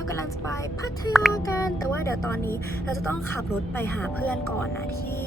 เรากำลังจะไปพัทยากัน แต่ว่าเดี๋ยวตอนนี้เราจะต้องขับรถไปหาเพื่อนก่อนนะที่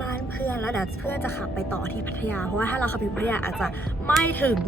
บ้านเพื่อนแล้วเดี๋ยวเพื่อนจะขับไปต่อที่พัทยา เพราะว่าถ้าเราขับไปพัทยาอาจจะไม่ถึง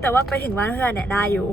แต่ว่าไปถึงบ้านเพื่อนเนี่ยได้อยู่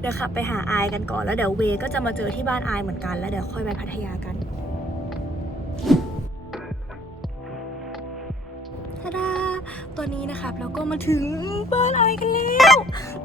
เดี๋ยวขับไปหาอายกันก่อนแล้วเดี๋ยวเวก็จะมาเจอที่บ้านอายเหมือนกันแล้วเดี๋ยวค่อยไปพัทยากันาดาตอนนี้นะครับเราก็มาถึงบ้านอายกันแล้ว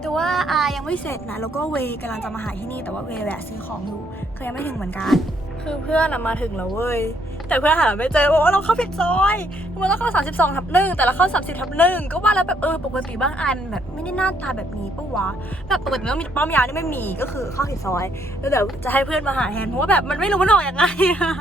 แต่ว่าอายังไม่เสร็จนะ แล้วก็เวกำลังจะมาหาที่นี่ แต่ว่าเวแวะซื้อของอยู่คือยังไม่ถึงเหมือนกัน คือเพื่อนอะมาถึงแล้วเว้ย แต่เพื่อนหาไม่เจอบอกว่าเราเข้าผิดซอยมันต้องเข้า32ทับหนึ่งแต่เราเข้า30ทับหนึ่งก็ว่าแล้วแบบเออปกติบ้านอายมันแบบไม่ได้หน้าตาแบบนี้ปะวะ แบบปกติมันต้องมีป้อมยามนี่ไม่มีก็คือเข้าผิดซอย แล้วเดี๋ยวจะให้เพื่อนมาหาแทนเพราะว่าแบบมันไม่รู้มันออกยังไงอะ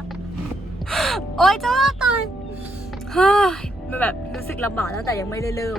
โอ๊ยจ้าตายเฮ้ย แบบรู้สึกลำบากตั้งแต่ยังไม่ได้เริ่ม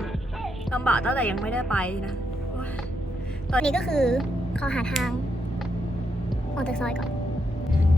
ลำบากตั้งแต่ยังไม่ได้ไปนะโอ๊ยตอนนี้ก็คือเขาหาทาง ออกจากซอยก่อน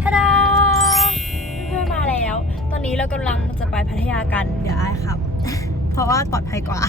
ทาดาเพื่อนๆมาแล้ว ตอนนี้เรากำลังจะไปพัทยากันเดี๋ยวอายครับ เพราะว่าปลอดภัยกว่า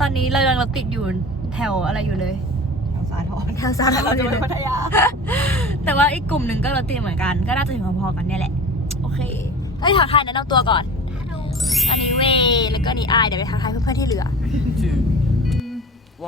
ตอนนี้เรากำลังรถติดอยู่แถวอะไรอยู่เลยทางซ้ายทอนแถวซาทรอยู่เลยพัทยา แต่ว่าอีกกลุ่มหนึ่งก็รถติดเหมือนกัน ก็น่าจะถึงพอๆกันเนี่ยแหละ โอเคเฮ้ยทักทายแนะนำตัวก่อน อันนี้เวย์แล้วก็อันนี้อายเดี๋ยวไปทักทายเพื่อนๆที่เหลือ two,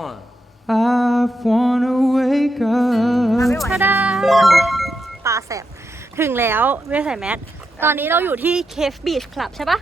one. I wanna wake up. ทาดาตาแสบ ถึงแล้วไม่ใส่แมสตอนนี้เราอยู่ที่เคฟบีชคลับใช่ปะ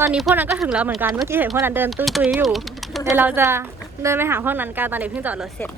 ตอนนี้พวกนั้นก็ถึงแล้วเหมือนกัน เมื่อกี้เห็นพวกนั้นเดินตุยตุยๆอยู่ เดี๋ยวเราจะเดินไปหาพวกนั้นกันตอนนี้เพิ่งจอดรถเสร็จ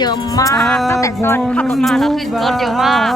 เยอะมาก ตั้งแต่ตอนขับรถมาแล้วคือรถเยอะมาก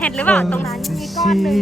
เห็นหรือเปล่าตรงนั้นมีก้อนหนึ่ง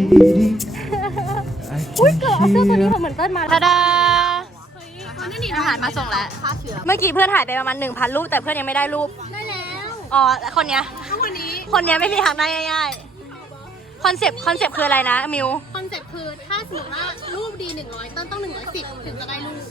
อุ้ยเกิดเอาเสื้อตัวนี้มาเหมือนเต้นมาทาดาอาหารมาส่งแล้ว เมื่อกี้เพื่อนถ่ายไปประมาณหนึ่งพันรูปแต่เพื่อนยังไม่ได้รูป ได้แล้วอ๋อแล้วคนเนี้ยคนนี้คนเนี้ยไม่มีทางได้ง่ายๆคอนเซปต์คอนเซปต์คืออะไรนะมิวคอนเซ็ปต์คือถ้าสมมติว่ารูปดี100เต้นต้อง110ถึงจะได้รูป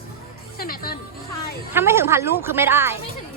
ใช่ไหมเต้นใช่ถ้าไม่ถึงพันรูปคือไม่ได้ไม่ถึง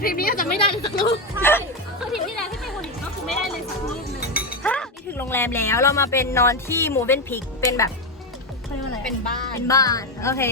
ทริปนี้อาจจะไม่ได้เลยสักรูปใช่คือทริปที่แล้วที่ไปหัวหินก็คือไม่ได้เลยสักรูปหนึ่งนี่ถึงโรงแรมแล้วเรามาเป็นนอนที่มูเวนพิกเป็นแบบเขาเรียกว่าอะไรเป็นบ้านเป็นบ้านโอเค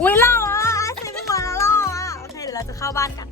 อุ้ยเล่าอะซื้อเป็นวันแล้วเล่าอะโอเคเดี๋ยวเราจะเข้าบ้านกัน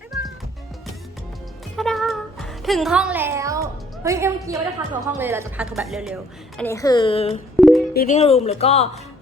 บ๊ายบายทาดาถึงห้องแล้วเฮ้ยเมื่อกี้ยังไม่ได้พาทัวร์ห้องเลยเราจะพาทัวร์แบบเร็วๆ อันนี้คือ living room แล้วก็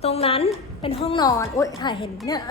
ตรงนั้นเป็นห้องนอนอุ้ยถ่ายเห็นเนี่ย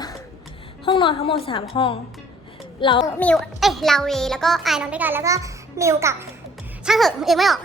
ห้องนอนทั้งหมดสามห้อง เรามิว เอ้ยเราเวแล้วก็ไอายนอนด้วยกัน แล้วก็มิวกับช่างเถอะเองไม่ออก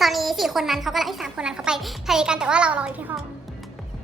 ตอนนี้สี่คนนั้นเขาก็ไอ้สามคนนั้นเขาไปทะเลกันแต่ว่าเรารออยู่ที่ห้อง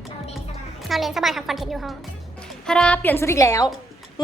เราเล่นสบายเราเล่นสบายทำคอนเทนต์อยู่ห้องทาราเปลี่ยนชุดอีกแล้ว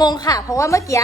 งงค่ะ เพราะว่าเมื่อกี้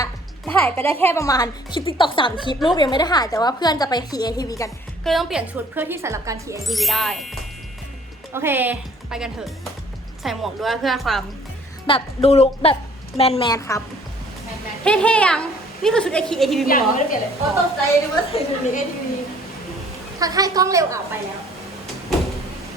ถ่ายไปได้แค่ประมาณคลิปติ๊กตอกสามคลิปรูปยังไม่ได้ถ่ายแต่ว่าเพื่อนจะไป TATV กัน ก็เลยต้องเปลี่ยนชุดเพื่อที่สำหรับการ TATV ได้ โอเค ไปกันเถอะ ใส่หมวกด้วยเพื่อความแบบดูลุกแบบ แมนแมนๆครับ เท่ๆยัง นี่คือชุด ATV มั้งเหรอไม่ได้เปลี่ยนเลยโอ้ตกใจนึกว่าใส่ชุดนี้ ATV ทักทายกล้องเร็วอะไปแล้ว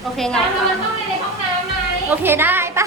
โอเคไงต่อโอเคได้ปะ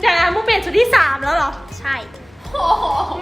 เดี๋ยวมึงเปลี่ยนชุดที่สามแล้วเหรอ ใช่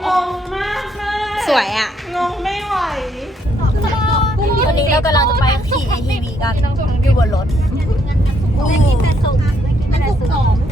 งงมากเลยสวยอะ งงไม่ไหววันนี้เรากำลังจะไปขี่ ATV กันอยู่บนรถ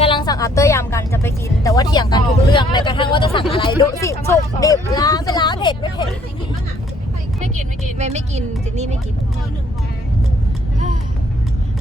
กำลังสั่งอัปเตอร์ยำกันจะไปกิน แต่ว่าเถียงกันทุกเรื่องแม้กระทั่งว่าจะสั่งอะไรดุสิสุกดิบล้าเป็นล้าเผ็ดไม่เผ็ดไม่กินไม่กินเมย์ไม่กินจินนี่ไม่กิน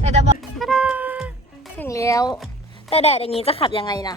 แต่จะบอกทาดาถึงแล้วแต่แดดอย่างนี้จะขับยังไงนะ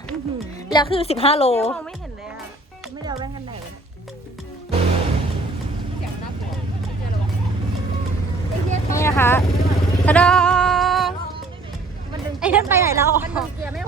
แล้วคือ 15 โลมองไม่เห็นเลยอะไม่เดาแว่นกันไหนนี่นะคะทาดาไอ้นั่นไปไหนแล้ว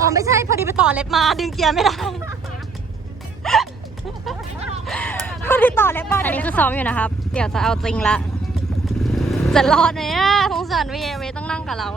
อ๋อไม่ใช่พอดีไปต่อเล็บมา ดึงเกียร์ไม่ได้ พอดีต่อเล็บมาอันนี้คือซ้อมอยู่นะครับ เดี๋ยวจะเอาจริงละ จะรอดไหมอะสงสารเวเวต้องนั่งกับเรา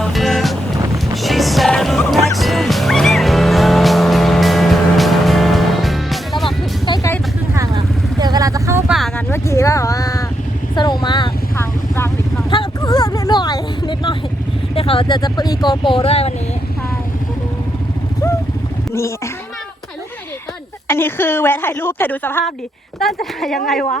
แวะถ่ายรูปแต่ดูสภาพดิเต้นจะถ่ายยังไงวะ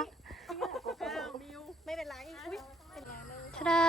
ทาดา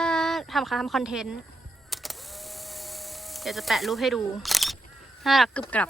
ทำค่ะทำคอนเทนต์ เดี๋ยวจะแปะรูปให้ดู น่ารักกรึบกรับ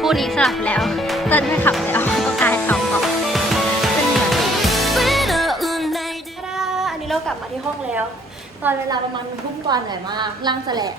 คู่นี้สลับแล้ว เต้นไม่ขับแล้วต้องอายเขาก่อนเป็นเหมือนทาดาอันนี้เรากลับมาที่ห้องแล้ว ตอนเวลาประมาณทุ่มกว่าเหนื่อยมากร่างจะแหลก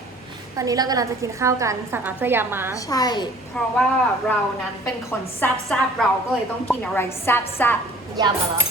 ตอนนี้เรากำลังจะกินข้าวกันสั่งอัสยามา ใช่ เพราะว่าเรานั้นเป็นคนแซบๆเราก็เลยต้องกินอะไรแซบๆยำมาแล้ว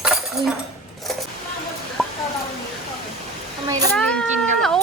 ทำไมเราลืมกินกันโอ้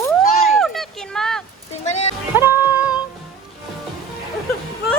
น่ากินมากจริงปะเนี่ยพะดา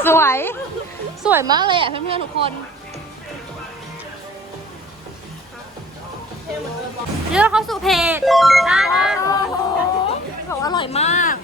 สวย สวยมากเลยอะเพื่อนๆทุกคนเลือกเข้าสู่เพจได้บอกว่าอร่อยมาก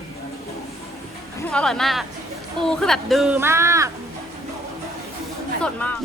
อร่อยมาก ปูคือแบบดือมาก สดมาก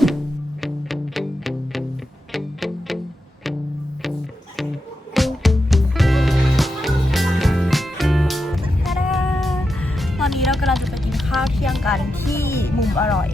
ตาดาตอนนี้เรากำลังจะไปกินข้าวเที่ยงกันที่มุมอร่อย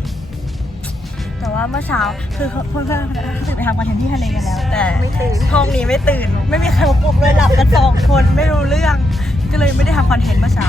แต่ว่าเมื่อเช้าคือเพื่อนๆเขาตื่นไปทำคอนเทนต์ที่ทะเลกันแล้ว แต่ไม่ตื่นห้องนี้ไม่ตื่น ไม่มีใครมาปลุกเลยหลับกันสองคนไม่รู้เรื่อง ก็เลยไม่ได้ทำคอนเทนต์เมื่อเช้า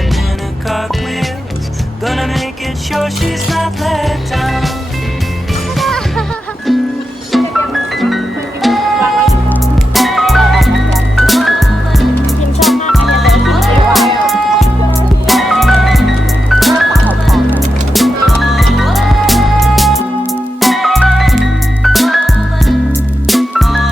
And in a cartwheels, gonna make it sure she's not let down.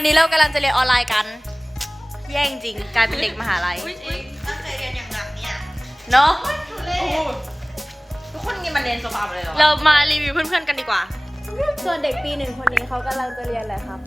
อนนี้เรากำลังจะเรียนออนไลน์กัน แย่งจริงกลายเป็นเด็กมหาลัยเนาะทุกคนนี่มันเรียนโซฟาเลยเหรอเรามารีวิวเพื่อนๆกันดีกว่า ส่วนเด็กปีหนึ่งคนนี้เขากำลังจะเรียนอะไรครับ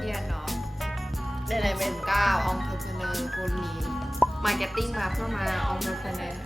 เรียนเนาะเรียนอะไรเป็นเก้าองค์เพเนอร์คนนี้มาร์เก็ตติ้งมาเพื่อมาองค์เพเนอร์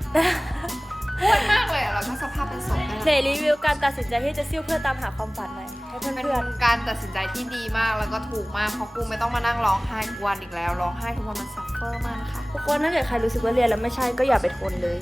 พูดมากเลยอะเราก็สภาพเป็นศพได้ไหนแล้วรีวิวการตัดสินใจที่จะซิ่วเพื่อตามหาความฝันหน่อยให้เพื่เป็นอนการตัดสินใจที่ดีมากแล้วก็ถูกมากเพราะกูไม่ต้องมานั่งร้องไห้ทุกวันอีกแล้วร้องไห้ทุกวันมันซัฟเฟอร์มากนะคะ ๆทุกคนถ้าเกิดใครรู้สึกว่าเรียนแล้วไม่ใช่ก็อย่าไปทนเลย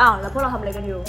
อ้าวแล้วพวกเราทำอะไรกันอยู่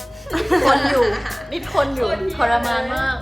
คนอยู่นิดคนอยู่ทรมานมาก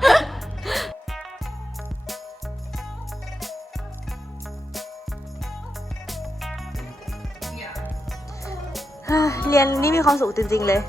เรียนนี่มีความสุขจริงๆเลย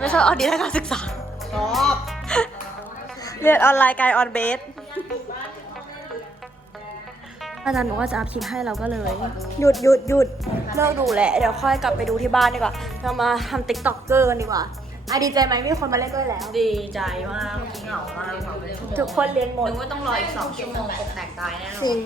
ไม่ชอบเอาดีทางการศึกษา ชอบเรียนออนไลน์กายออนเบส อาจารย์บอกว่าจะอัพคลิปให้เราก็เลย หยุดหยุดหยุดเลิกดูแหละ เดี๋ยวค่อยกลับไปดูที่บ้านดีกว่า เรามาทำติ๊กต็อกเกอร์กันดีกว่าอะดีใจไหมมีคนมาเล่นด้วยแล้ว ดีใจมากเมื่อกี้เหงามากค่ะทุกคนเรียนหมดนึกว่าต้องรออีกสองชั่วโมงตกแตกตายแน่นอน จริง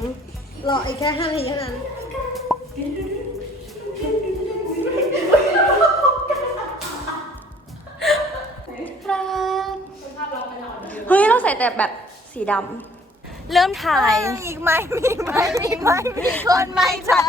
รออีกแค่ห้านาทีเท่านั้น ใส่แต่แบบสีดำเริ่มถ่ายอีกไหมมีไหมมีไหมมีคนไหมจ้ะ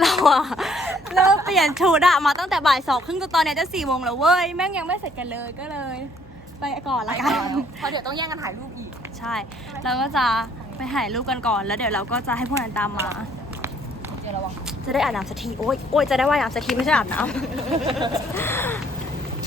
เราอะเริ่มเปลี่ยนชุดอะมาตั้งแต่บ่ายสองครึ่งจนตอนเนี้ยจะสี่โมงแล้วเว้ย แม่งยังไม่เสร็จกันเลยก็เลย ไปก่อนละกัน เพราะเดี๋ยวต้องแย่งกันถ่ายรูปอีก ใช่เราก็จะไปถ่ายรูปกันก่อน แล้วเดี๋ยวเราก็จะให้พวกนั้นตามมาเดี๋ยวระวังจะได้อาบน้ำสักที โอ๊ยโอ๊ยจะได้ว่ายน้ำสักทีไม่ใช่อาบน้ำ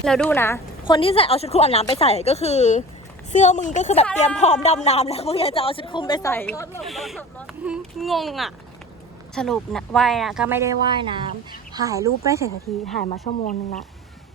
แล้วดูนะ คนที่ใส่เอาชุดคลุมอาบน้ำไปใส่ก็คือ เสื้อมึงก็คือแบบเตรียมพร้อมดำน้ำแล้วมึงยังจะเอาชุดคลุมไปใส่ งงอะสรุปนะว่ายนะก็ไม่ได้ว่ายน้ำถ่ายรูปไม่เสร็จสักทีถ่ายมาชั่วโมงนึงละ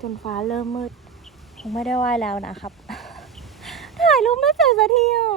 จนฟ้าเริ่มมืดคงไม่ได้ว่ายแล้วนะครับ ถ่ายรูปไม่เสร็จสักทีอะ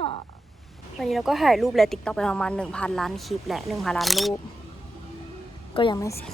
วันนี้เราก็ถ่ายรูปและติ๊กต็อกไปประมาณหนึ่งพันล้านคลิปและหนึ่งพันล้านรูป ก็ยังไม่เสร็จ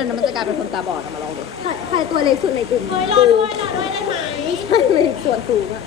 ากูใส่แว่นนั้นมันจะกลายเป็นคนตาบอดอะมาลองดูใครตัวเล็กสุดในกลุ่มเฮ้ยรอด้วยรอด้วยได้ไหมไม่ใช่เลยส่วนสูงอะ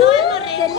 รอมาเรียน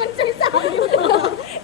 มันใจสาวอยู่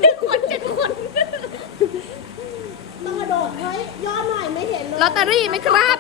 หนึ่งคนเจ็ดคนต้องกระโดดเฮ้ยย่อหน่อยไม่เห็นลอตเตอรี่ไหมครับ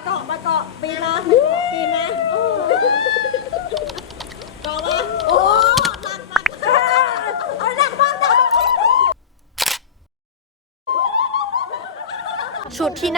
ชุดที่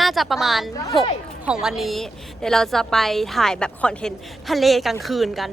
น่าจะประมาณ 6 ของวันนี้ เดี๋ยวเราจะไปถ่ายแบบคอนเทนต์ทะเลกลางคืนกัน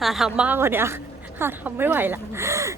หาทำมากกว่านี้หาทำไม่ไหวละ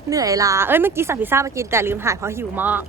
เหนื่อยล้าเอ้ยเมื่อกี้สั่งพิซซ่ามากินแต่ลืมถ่ายเพราะหิวมาก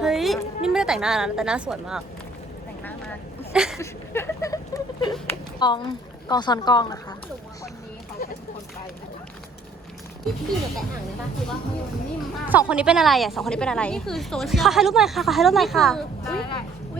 เฮ้ย นี่ไม่ได้แต่งหน้านะแต่หน้าสวยมาก แต่งหน้ามากกองกองซ้อนกองนะคะสองคนนี้เป็นอะไรอะสองคนนี้เป็นอะไร นี่คือโซเชียลขอถ่ายรูปหน่อยค่ะขอถ่ายรูปหน่อยค่ะ อ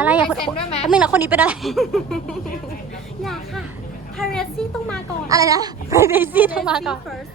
ะไรอะคนเซ็นด้วยไหม แป๊บนึงนะคนนี้เป็นอะไร อย่าค่ะ privacy ต้องมาก่อน อะไรนะ privacy ต้องมาก่อน first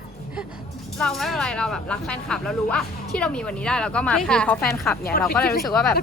เราไม่เป็นไรเราแบบรักแฟนคลับเรารู้ว่าที่เรามีวันนี้ได้เราก็มานี่คือค่ะเพราะแฟนคลับเนี่ยเราก็เลยรู้สึกว่าแบบ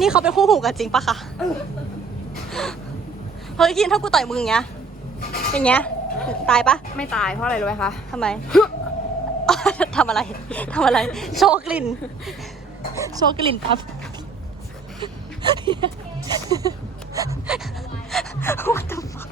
นี่เขาเป็นคู่หูกันจริงปะคะเฮ้ยกินถ้ากูต่อยมึงอย่างเงี้ยอย่างเงี้ยตายปะไม่ตายเพราะอะไรรู้ไหมคะ ทำไม ทำอะไรทำอะไร โชว์กลิ่น โชว์กลิ่นครับ What the fuck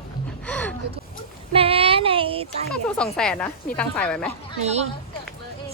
แม่ในใจค่าตัวสองแสนนะ มีตังค์ใส่ไว้ไหม นี้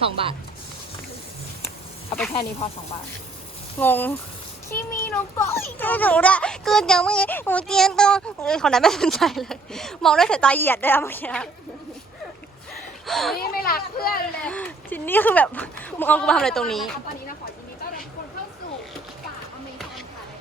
สองบาท เอาไปแค่นี้พอสองบาท งงชิมีโนโกะก็หนูละเกินยังไม่หนูเตียนตัวเอ้ยคนนั้นไม่สนใจเลย มองด้วยสายตาเหยียดได้อะเมื่อกี้นี่ไม่รักเพื่อนเลยจินนี่คือแบบมึงเอากูมาทำอะไรตรงนี้ ตอนนี้นะขอ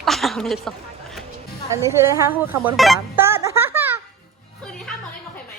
ป่าไม่สนอันนี้คือได้ห้าพูดคำบนหัวเต้น คืนนี้ห้ามมาเล่นโอเคไหม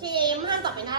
คิมห้ามตอบไปหน้า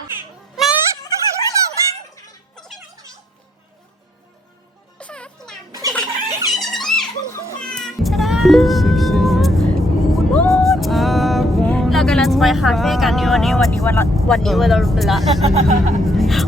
เรากำลังจะไปคาเฟ่กันนี่วันนี้วันนี้วันละวันนี้วันละวันละ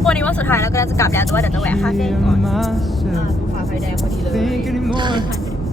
วันนี้วันสุดท้ายแล้วก็จะกลับแล้วแต่ว่าเดี๋ยวจะแวะคาเฟ่ก่อน myself. Think anymore,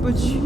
but you.